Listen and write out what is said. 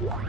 What?